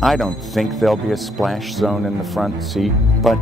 I don't think there'll be a splash zone in the front seat, but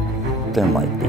there might be.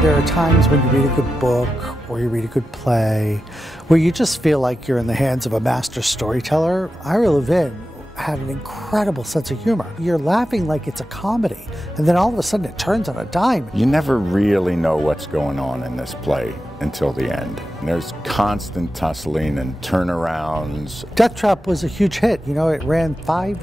There are times when you read a good book or you read a good play where you just feel like you're in the hands of a master storyteller. Ira Levin had an incredible sense of humor. You're laughing like it's a comedy, and then all of a sudden it turns on a dime. You never really know what's going on in this play until the end. And there's constant tussling and turnarounds. Deathtrap was a huge hit. You know, it ran five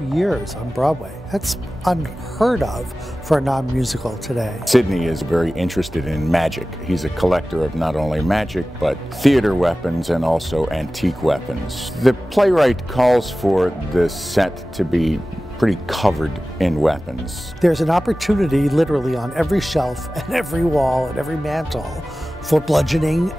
years on Broadway. That's unheard of for a non musical today. Sidney is very interested in magic. He's a collector of not only magic, but theater weapons and also antique weapons. The playwright calls for the set to be pretty covered in weapons. There's an opportunity literally on every shelf and every wall and every mantle for bludgeoning,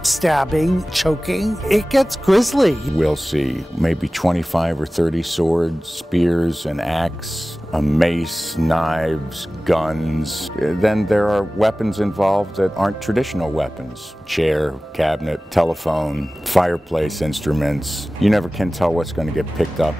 stabbing, choking. It gets grisly. We'll see maybe 25 or 30 swords, spears, an axe, a mace, knives, guns. Then there are weapons involved that aren't traditional weapons. Chair, cabinet, telephone, fireplace instruments. You never can tell what's going to get picked up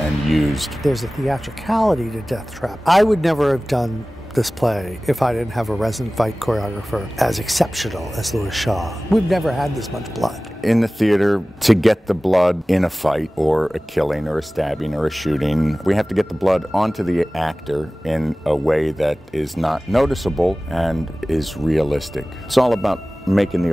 and used. There's a theatricality to Deathtrap. I would never have done this play if I didn't have a resident fight choreographer as exceptional as Lewis Shaw. We've never had this much blood. In the theater, to get the blood in a fight or a killing or a stabbing or a shooting, we have to get the blood onto the actor in a way that is not noticeable and is realistic. It's all about making the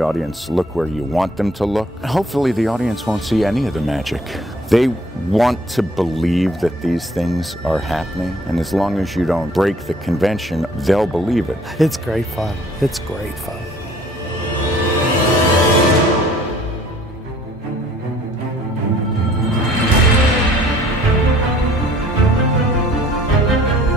audience look where you want them to look. Hopefully the audience won't see any of the magic. They want to believe that these things are happening, and as long as you don't break the convention, they'll believe it. It's great fun. It's great fun.